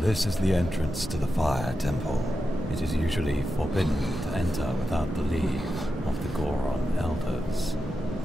This is the entrance to the Fire Temple. It is usually forbidden to enter without the leave of the Goron elders.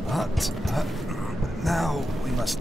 But uh, now we must.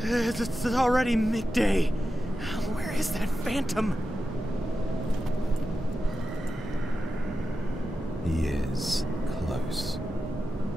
It's already midday. Where is that phantom? He is close.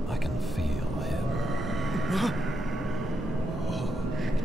I can feel him.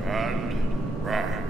Stand back.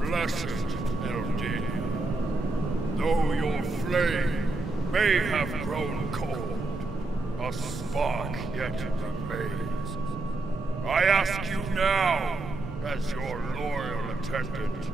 Blessed Eldinya, though your flame may have grown cold, a spark yet remains. I ask you now, as your loyal attendant,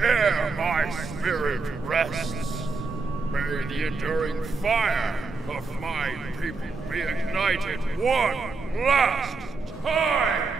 ere my spirit rests, may the enduring fire of my people be ignited one last time!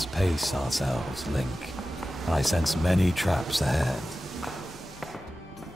Must pace ourselves, Link. I sense many traps ahead.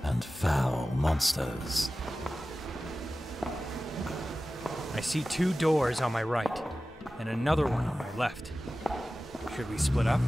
And foul monsters. I see two doors on my right, and another one on my left. Should we split up?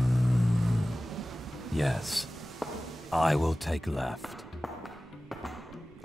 Yes. I will take left.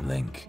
Link,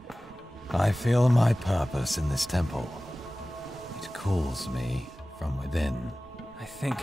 I feel my purpose in this temple. It calls me from within. I think.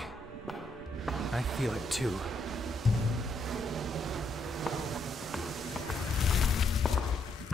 I feel it too.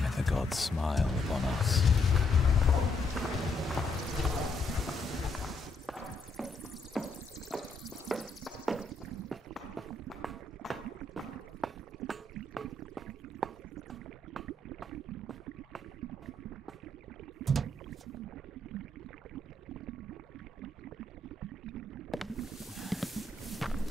May the gods smile upon us.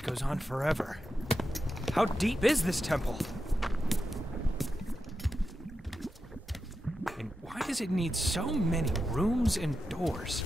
Goes on forever. How deep is this temple? And why does it need so many rooms and doors?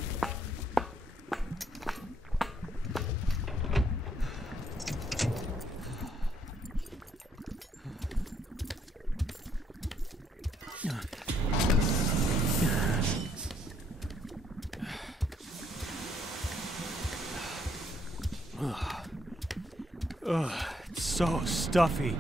Ugh, it's so stuffy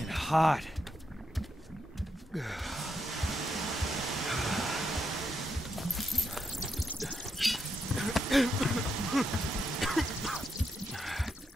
and hot.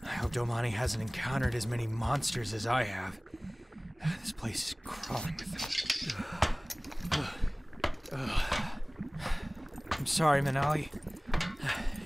I hope Domani hasn't encountered as many monsters as I have. This place is crawling with them. I'm sorry, Manali.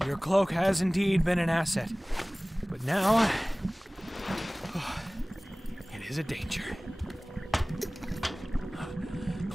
Your cloak has indeed been an asset. But now, is a danger.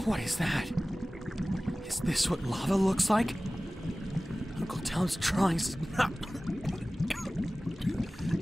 What is that? Is this what lava looks like? Uncle Tom's drawings did not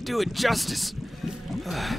do it justice. Uh,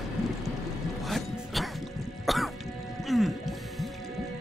what?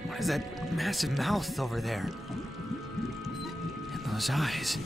What is that massive mouth over there? And those eyes.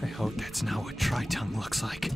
I hope that's not what Tritongue looks like.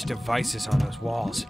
Strange devices on those walls.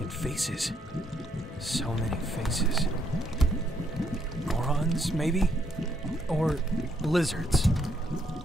And faces. So many faces. Gorons, maybe? Or lizards.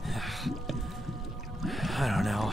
I don't know.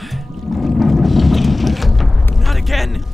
Not again!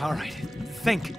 All right, think.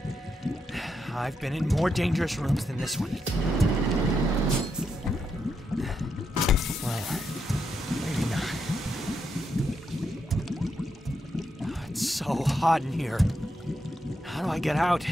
I've been in more dangerous rooms than this one. Well, maybe not. Oh, it's so hot in here. How do I get out?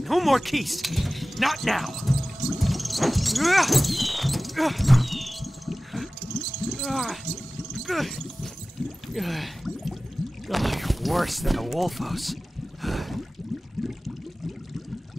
No more Keese! Not now! Oh, you're worse than the Wolfos.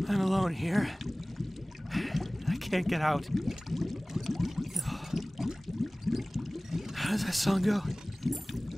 I'm alone here. I can't get out. How does that song go?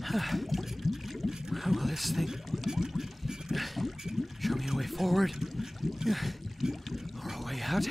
How will this thing show me a way forward or a way out?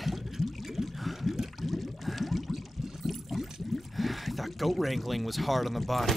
I thought goat wrangling was hard on the body.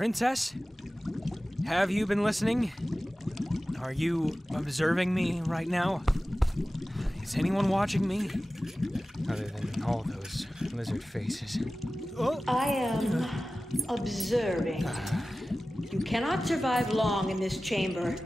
Princess? Have you been listening? Are you observing me right now? Is anyone watching me? Other than all those lizard faces. Oh! I am observing. Uh-huh. You cannot survive long in this chamber.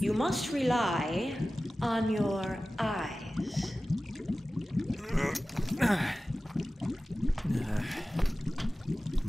You must rely on your eyes.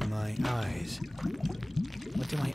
My eyes. What do my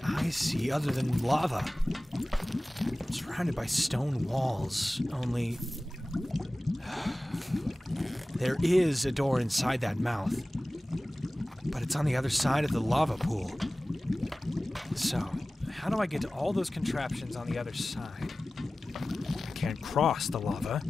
other than lava? Surrounded by stone walls, only. There is a door inside that mouth, but it's on the other side of the lava pool. So, how do I get to all those contraptions on the other side? I can't cross the lava.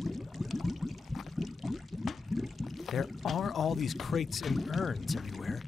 There are all these crates and urns everywhere.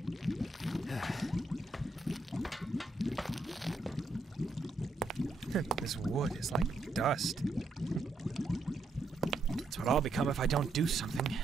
this wood is like dust. That's what I'll become if I don't do something.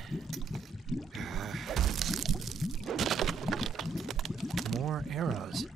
More arrows.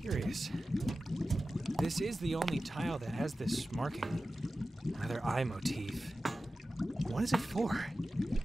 Curious. This is the only tile that has this marking. Another eye motif. What is it for?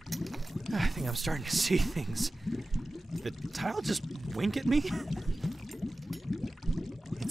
I think I'm starting to see things. The tile just wink at me?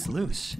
loose.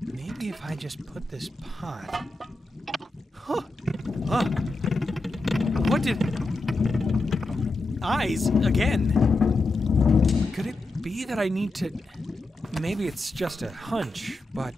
Maybe if I just put this pot. Huh. Huh. What did. Eyes again. Could it be that I need to. Maybe it's just a hunch, but.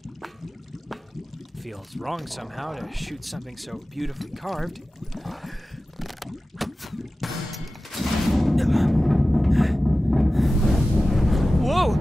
Feels wrong somehow to shoot something so beautifully carved. Whoa!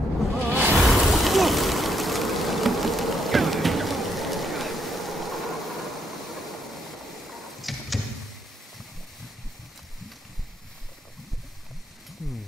Hmm.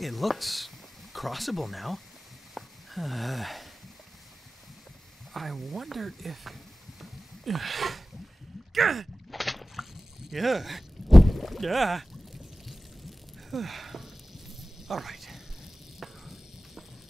It looks crossable now. Uh, I wonder if. Yeah. Yeah. All right.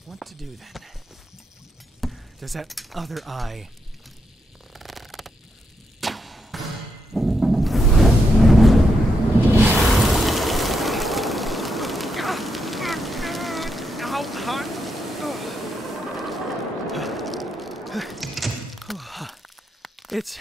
What to do then? Does that other eye. It's.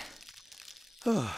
Oh,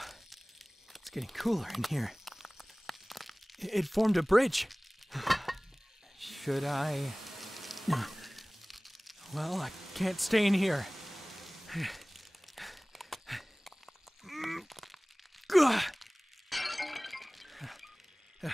it's getting cooler in here. It formed a bridge. Should I? Well, I can't stay in here.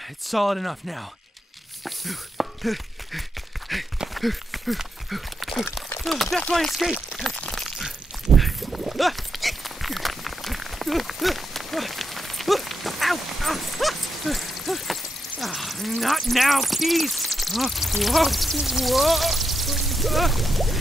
It's solid enough now. That's my escape! Ow! Not now, Keese! Whoa!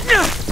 Whoa!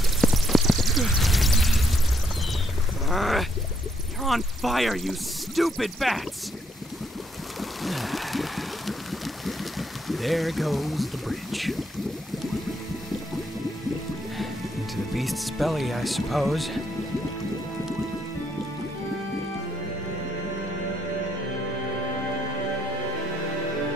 You're on fire, you stupid bats! There goes the bridge. Into the beast's belly, I suppose.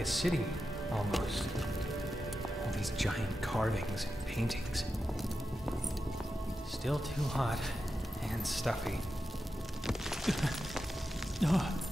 A city, almost. All these giant carvings and paintings. Still too hot and stuffy. oh.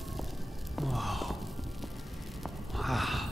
Whoa. Wow.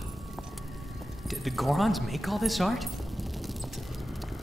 Did the Gorons make all this art?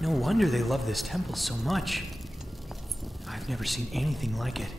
No wonder they love this temple so much. I've never seen anything like it.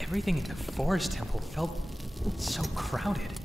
Everything in the forest temple felt so crowded.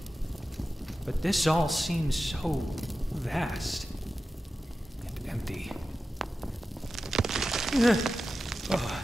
But this all seems so vast and empty. Oh.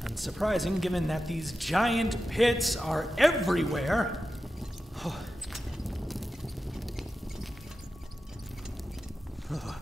Unsurprising given that these giant pits are everywhere. Oh. Oh.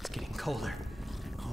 It's getting colder.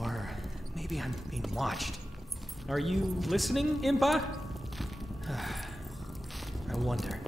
Or maybe I'm being watched. Are you listening, Impa? I wonder.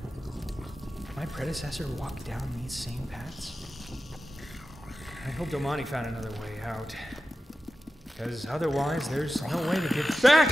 Did my predecessor walked down these same paths? I hope Domani found another way out. Because otherwise, there's no way to get back!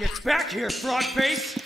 Get back here, frog face!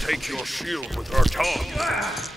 Take your shield with her tongue. Ah,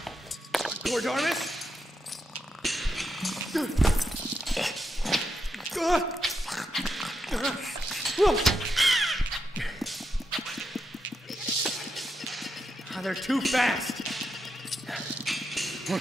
They're too fast.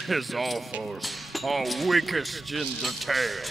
His offals are weakest in the tail.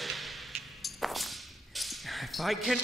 If I can.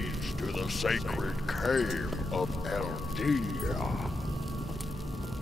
Leads to the sacred cave of Eldia.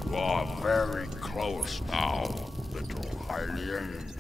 You are very close now, little Hylian.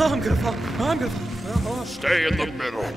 I'm gonna fall. I'm gonna fall. Stay in the middle.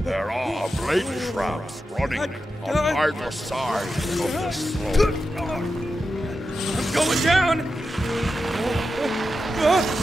There are blade traps running on either side of this slope. I'm going down.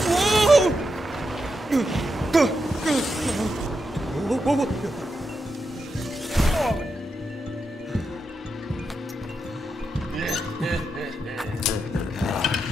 Whoa! Whoa, whoa, whoa.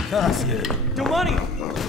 Curse you! Domani!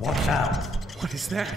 Watch out! What is that?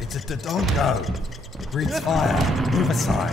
It's a Dodongo! Breathes fire! Move aside!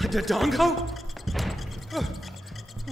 A Dodongo?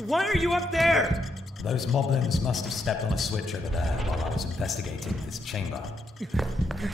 Why are you up there? Those moblins must have stepped on a switch over there while I was investigating this chamber.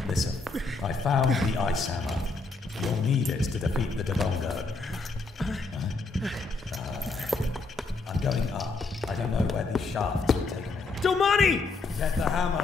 Listen, I found the ice hammer. You'll need it to defeat the Dodongo. Uh, I'm going up. I don't know where these shafts will take me. Domani! Get the hammer,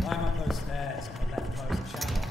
Climb up those stairs on the leftmost channel.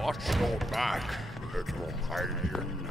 Watch your back, little Hylian.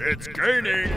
It's gaining!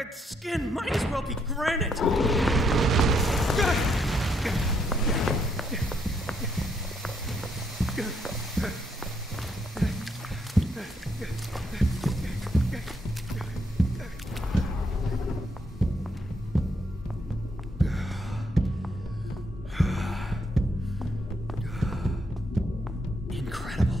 Incredible.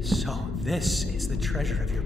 So, this is the treasure of your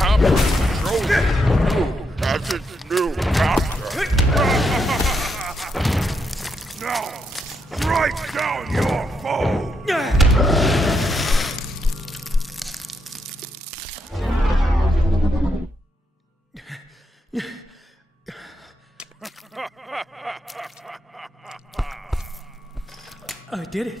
I did it.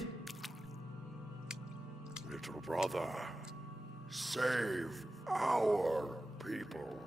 Little brother, save our people.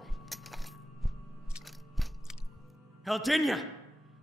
Aldinia!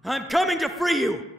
I'm coming to free you!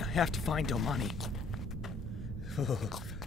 I have to find Domani.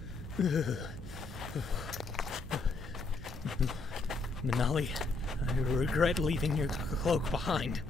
Manali, I regret leaving your cloak behind.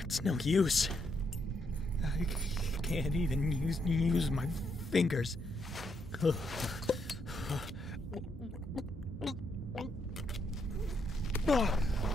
It's no use. I can't even use use my fingers. Oh,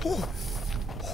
oh,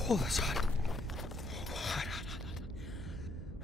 oh, that's hot. Hot, hot, hot,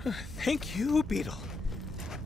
hot. Thank you, Beetle.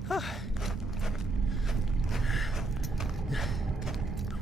Ah.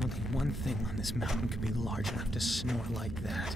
Only one thing on this mountain could be large enough to snore like that.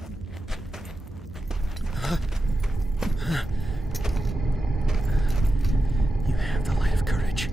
You have the light of courage.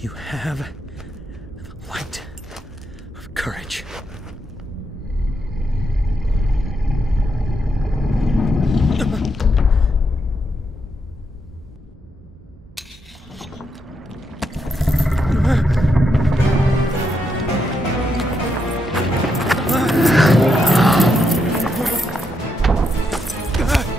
You have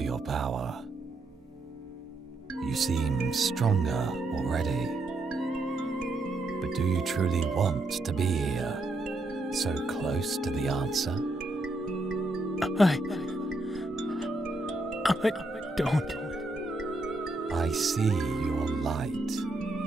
to your power. You seem stronger already. But do you truly want to be here? So close to the answer? I. I don't. I see your light.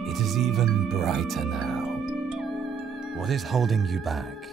It is even brighter now. What is holding you back?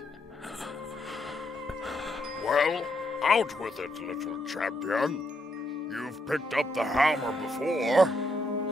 Well, out with it, little champion. You've picked up the hammer before.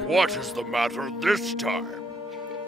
What is the matter this time?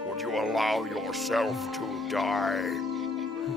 Would you allow yourself to die?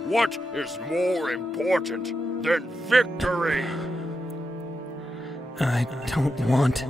What is more important than victory? I don't want.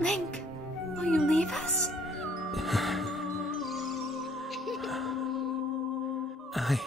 Link, will you leave us? I.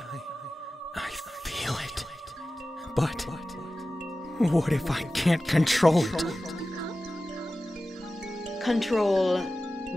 I feel it. But. What if I can't control it? Control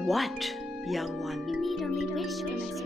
what, young one? You need only wish for us.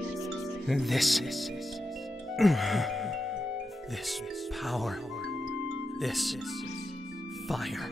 This. This power. This is fire.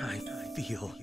I feel.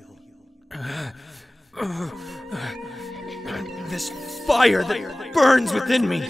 This fire that burns within me.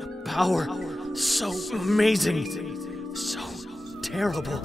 A power so amazing, so terrible,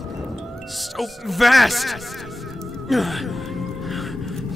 so vast.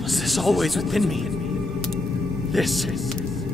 Was this always within me? This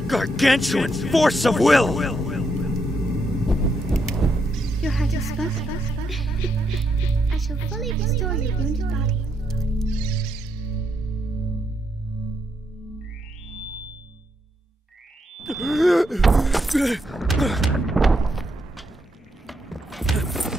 gargantuan force of will. Your heart is full. I shall fully restore your wounded body.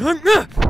He's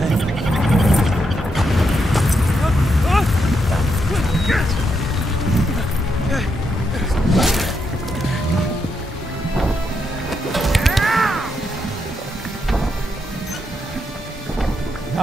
Now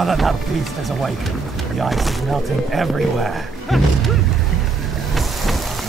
that that beast has awakened, the ice is melting everywhere.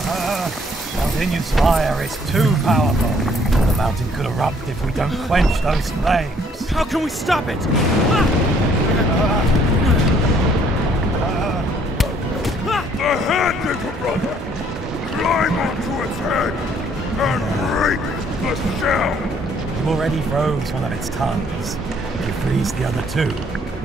Ah, Aldinia's fire is too powerful. The mountain could erupt if we don't quench those flames. How can we stop it? Ahead, already froze one of its tongues. If you freeze the other two,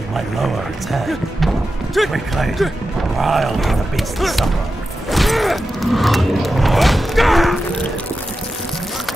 you might lower its head. Quickly, or I'll leave the beast to suffer.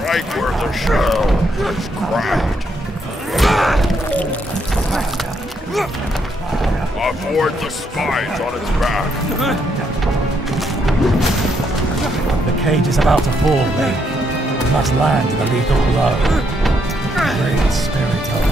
Right where the shell is cracked. Avoid the spines on its back. The cage is about to fall, Link. You must land the lethal blow. Great spirit of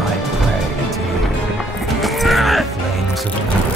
I pray to you. Flames of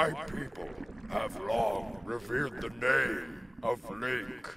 My people have long revered the name of Link.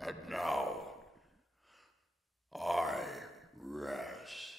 And now, I rest.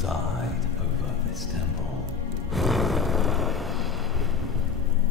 preside over this temple.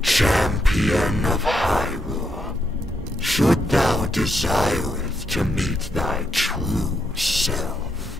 Champion of Hyrule, should thou desireth to meet thy true self,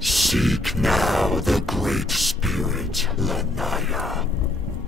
seek now the Great Spirit Lanaya,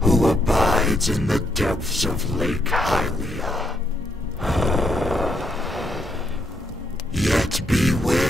who abides in the depths of Lake Hylia. Yet beware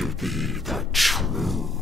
to be the true